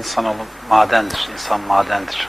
İnsanoğlu madendir, insan madendir.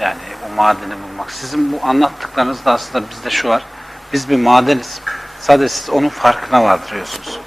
Yani o madeni bulmak. Sizin bu anlattıklarınızda aslında bizde şu var. Biz bir madeniz. Sadece siz onun farkına vardırıyorsunuz.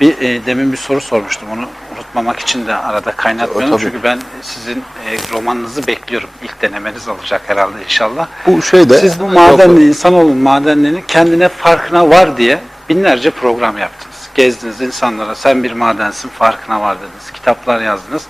Bir e, demin bir soru sormuştum. Onu unutmamak için de arada kaynatmıyorum. Tabii. Çünkü ben sizin e, romanınızı bekliyorum. İlk denemeniz olacak herhalde inşallah. Bu şeyde Siz bu madenli, insanoğlunun madenliğini kendine farkına var diye binlerce program yaptınız. Gezdiniz insanlara, sen bir madensin farkına var dediniz. Kitaplar yazdınız.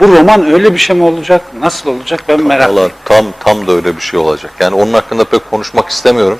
Bu roman öyle bir şey mi olacak? Nasıl olacak? Ben merak Valla tam tam da öyle bir şey olacak. Yani onun hakkında pek konuşmak istemiyorum.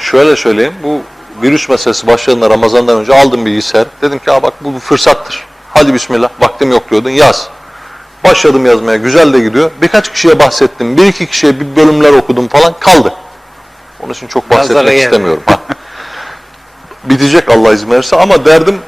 Şöyle söyleyeyim. Bu virüs meselesi başladığında Ramazan'dan önce aldım bilgisayar. Dedim ki Aa bak bu bir fırsattır. Hadi bismillah. Vaktim yok diyordun. Yaz. Başladım yazmaya. Güzel de gidiyor. Birkaç kişiye bahsettim. Bir iki kişiye bir bölümler okudum falan. Kaldı. Onun için çok Nazara bahsetmek geldi. istemiyorum. Ha. Bitecek Allah izin verirse ama derdim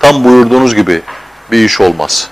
tam buyurduğunuz gibi bir iş olmaz.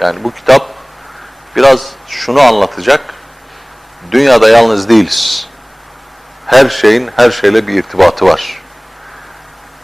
Yani bu kitap biraz şunu anlatacak. Dünyada yalnız değiliz. Her şeyin her şeyle bir irtibatı var.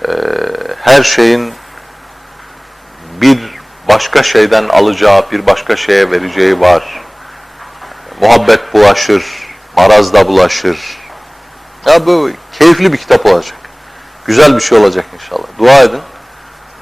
Ee, her şeyin bir başka şeyden alacağı, bir başka şeye vereceği var. Muhabbet bulaşır, maraz da bulaşır. Ya bu keyifli bir kitap olacak. Güzel bir şey olacak inşallah. Dua edin.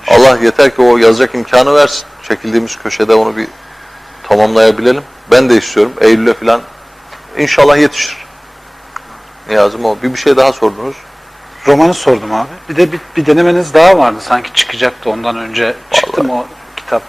Allah yeter ki o yazacak imkanı versin. Çekildiğimiz köşede onu bir tamamlayabilelim. Ben de istiyorum. Eylül'e falan inşallah yetişir. Niyazım o. Bir bir şey daha sordunuz. Romanı sordum abi. Bir de bir, bir denemeniz daha vardı. Sanki çıkacaktı ondan önce. Çıktı mı o kitap?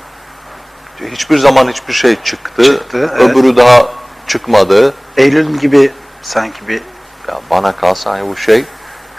Hiçbir zaman hiçbir şey çıktı. Çıktı, evet. Öbürü daha çıkmadı. Eylül gibi sanki bir Ya bana kalsa hani bu şey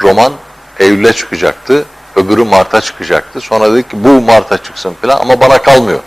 roman Eylül'e çıkacaktı. Öbürü Mart'a çıkacaktı. Sonra dedik ki bu Mart'a çıksın falan ama bana kalmıyor.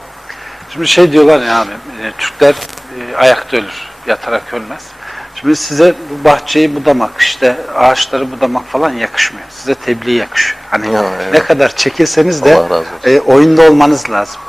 Şimdi şey diyorlar ya abi, e, Türkler e, ayakta ölür, yatarak ölmez. Şimdi size bu bahçeyi budamak, işte ağaçları budamak falan yakışmıyor. Size tebliğ yakışıyor. Hani Ya, evet. ne kadar çekilseniz de e, oyunda olmanız lazım.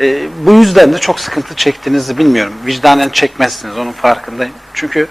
E, bu yüzden de çok sıkıntı çektiğinizi bilmiyorum. Vicdanen çekmezsiniz, onun farkındayım. Çünkü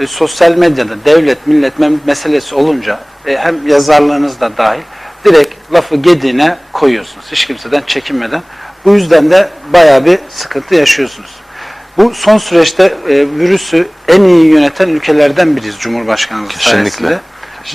e, sosyal medyada devlet, millet meselesi olunca e, hem yazarlığınız da dahil direkt lafı gediğine koyuyorsunuz. Hiç kimseden çekinmeden. Bu yüzden de bayağı bir sıkıntı yaşıyorsunuz. Bu son süreçte e, virüsü en iyi yöneten ülkelerden biriyiz Cumhurbaşkanımız Kesinlikle. sayesinde.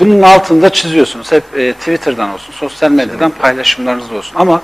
Bunun altında çiziyorsunuz. Hep e, Twitter'dan olsun, sosyal medyadan paylaşımlarınız olsun. Ama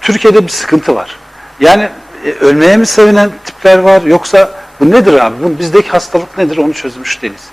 Türkiye'de bir sıkıntı var. Yani e, ölmeye mi sevinen tipler var yoksa bu nedir abi? Bu, bizdeki hastalık nedir onu çözmüş değiliz.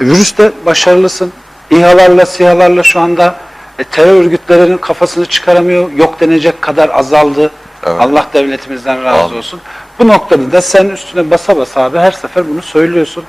E, virüste başarılısın. İHA'larla, SİHA'larla şu anda e, terör örgütlerinin kafasını çıkaramıyor. Yok denecek kadar azaldı. Evet. Allah devletimizden razı Amin. olsun. Bu noktada da sen üstüne basa basa abi her sefer bunu söylüyorsun.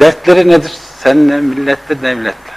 Dertleri nedir? Seninle, milletle, devletle.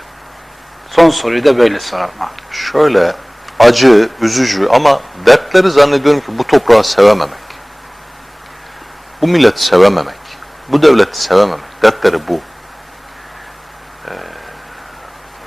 Son soruyu da böyle soralım abi. Şöyle acı, üzücü ama dertleri zannediyorum ki bu toprağı sevememek. Bu milleti sevememek. Bu devleti sevememek. Dertleri bu. Ee,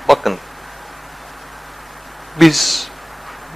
bakın biz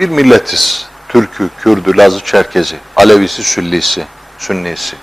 bir milletiz. Türkü, Kürdü, Lazı, Çerkezi, Alevisi, Süllisi, Sünnisi.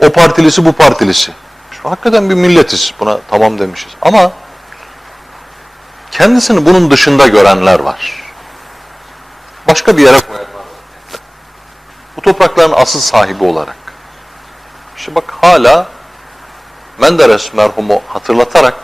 O partilisi, bu partilisi. Şu hakikaten bir milletiz. Buna tamam demişiz. Ama kendisini bunun dışında görenler var. Başka bir yere koyanlar. Bu toprakların asıl sahibi olarak. İşte bak hala Menderes merhumu hatırlatarak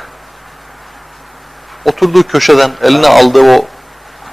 oturduğu köşeden eline aldığı o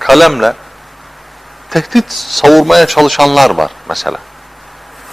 kalemle tehdit savurmaya çalışanlar var mesela.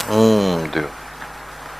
Hmm diyor.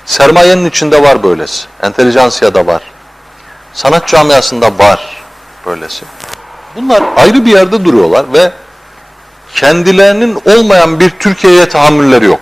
Sermayenin içinde var böylesi. Entelijansiyada var. Sanat camiasında var böylesi. Bunlar ayrı bir yerde duruyorlar ve kendilerinin olmayan bir Türkiye'ye tahammülleri yok.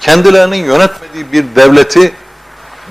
Kendilerinin yönetmediği bir devleti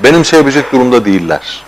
benimseyebilecek durumda değiller.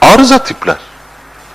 Arıza tipler.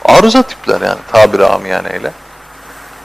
Arıza tipler yani tabiri amiyaneyle.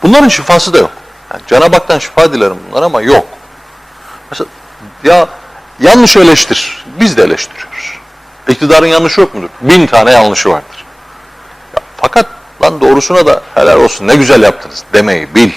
Bunların şifası da yok. Yani Cenab-ı Hak'tan şifa dilerim bunlar ama yok. Mesela ya yanlış eleştir. Biz de eleştiriyoruz. İktidarın yanlışı yok mudur? Bin tane yanlışı vardır. Ya, fakat lan doğrusuna da helal olsun ne güzel yaptınız demeyi bil.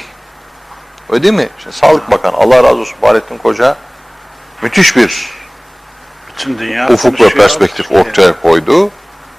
Öyle değil mi? Şimdi Sağlık Bakanı Allah razı olsun Fahrettin Koca müthiş bir Bütün dünya ufuk ve perspektif ortaya koydu.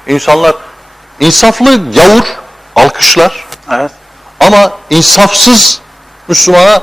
İnsanlar insaflı yavur alkışlar Evet. ama insafsız Müslümana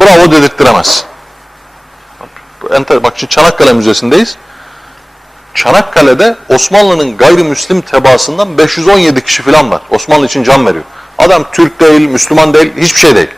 bravo dedirttiremez. Enter- Bak şimdi Çanakkale Müzesi'ndeyiz. Çanakkale'de Osmanlı'nın gayrimüslim tebaasından 517 kişi falan var. Osmanlı için can veriyor. Adam Türk değil, Müslüman değil, hiçbir şey değil.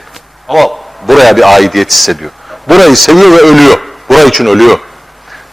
Ama buraya bir aidiyet hissediyor. Burayı seviyor ve ölüyor. Burayı için ölüyor.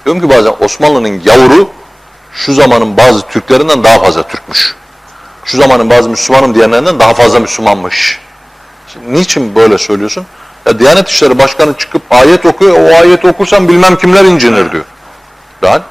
Diyorum ki bazen Osmanlı'nın yavru şu zamanın bazı Türklerinden daha fazla Türkmüş. Şu zamanın bazı Müslümanım diyenlerinden daha fazla Müslümanmış. Şimdi niçin böyle söylüyorsun? Ya Diyanet İşleri Başkanı çıkıp ayet okuyor, o ayeti okursan bilmem kimler incinir diyor. Ben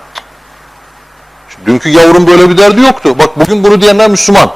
dünkü yavrun böyle bir derdi yoktu. Bak bugün bunu diyenler Müslüman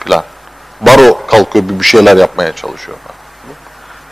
filan. Baro kalkıyor bir şeyler yapmaya çalışıyor.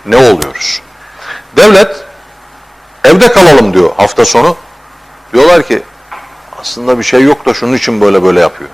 Ne oluyoruz? Devlet evde kalalım diyor hafta sonu. Diyorlar ki aslında bir şey yok da şunun için böyle böyle yapıyor.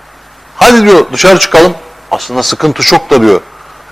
Hadi diyor dışarı çıkalım. Aslında sıkıntı çok da diyor.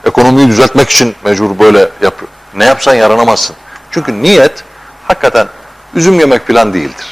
Ekonomiyi düzeltmek için mecbur böyle yapıyor. Ne yapsan yaranamazsın. Çünkü niyet hakikaten üzüm yemek falan değildir.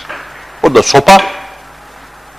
Orada sopa,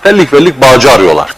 fellik fellik bağcı arıyorlar.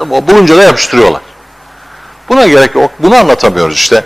Bulunca da yapıştırıyorlar. Buna gerek yok. Bunu anlatamıyoruz işte.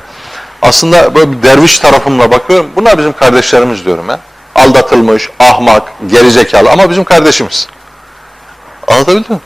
Aslında böyle bir derviş tarafımla bakıyorum. Bunlar bizim kardeşlerimiz diyorum ya. Aldatılmış, ahmak, gerizekalı ama bizim kardeşimiz. Anlatabildim mi?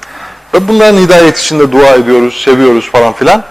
Ve bunların hidayet içinde dua ediyoruz, seviyoruz falan filan.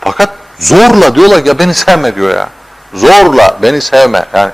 Fakat zorla diyorlar ya beni sevme diyor ya. Zorla beni sevme. Yani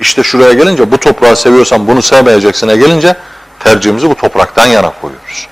işte şuraya gelince bu toprağı seviyorsan bunu sevmeyeceksine gelince tercihimizi bu topraktan yana koyuyoruz.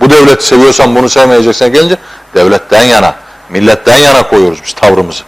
Bu devleti seviyorsan bunu sevmeyeceksine gelince devletten yana, milletten yana koyuyoruz biz tavrımızı.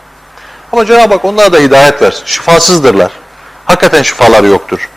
Ama Cenab-ı Hak onlara da hidayet versin. Şifasızdırlar. Hakikaten şifaları yoktur.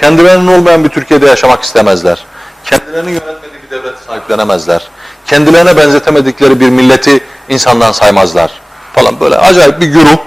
Kendilerinin olmayan bir Türkiye'de yaşamak istemezler. Kendilerinin yönetmediği bir devlet sahiplenemezler. Kendilerine benzetemedikleri bir milleti insandan saymazlar. Falan böyle acayip bir güruh.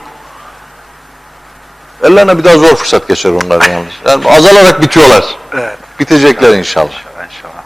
Ellerine bir daha zor fırsat geçer onların yalnız. Yani azalarak bitiyorlar. Evet. Bitecekler inşallah.